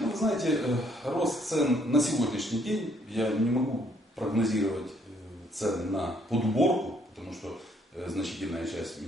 Ну, вы знаете, э, рост цен на сегодняшний день, я не могу прогнозировать э, цены на подуборку, потому что э, значительная часть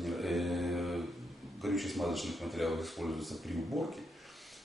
горюче-смазочных материалов используется при уборке.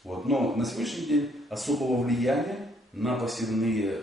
Вот. Но на сегодняшний день особого влияния на, посевные,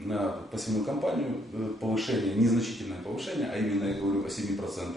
на посевную кампанию повышение, незначительное повышение, а именно я говорю о 7%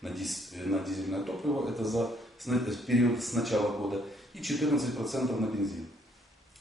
на, диз, на дизельное топливо, это за период с начала года, и 14% на бензин.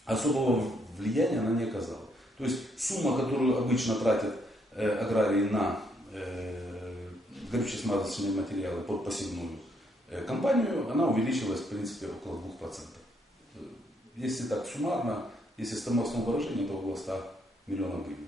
Особого влияния она не оказала. То есть сумма, которую обычно тратят э, аграрии на э, горюче-смазочные материалы под посевную э, компанию, она увеличилась в принципе около 2%. Если так суммарно, если с томовском выражением, это около 100 миллионов гривен.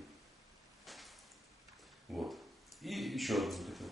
Вот. И еще раз захотел.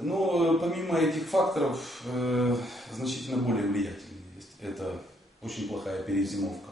Но помимо этих факторов, э, значительно более влиятельные есть. Это очень плохая перезимовка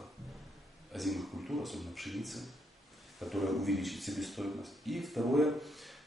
озимых культур, особенно пшеницы, которая увеличит себестоимость. И второе,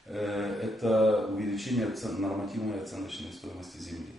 э, это увеличение нормативной оценочной стоимости земли.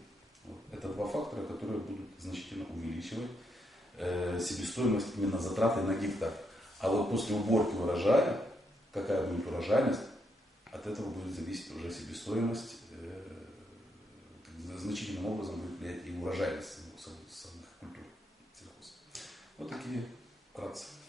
Это два фактора, которые будут значительно увеличивать э, себестоимость именно затраты на гектар. А вот после уборки урожая, какая будет урожайность, от этого будет зависеть уже себестоимость, э, значительным образом будет влиять и урожайность самих процесс.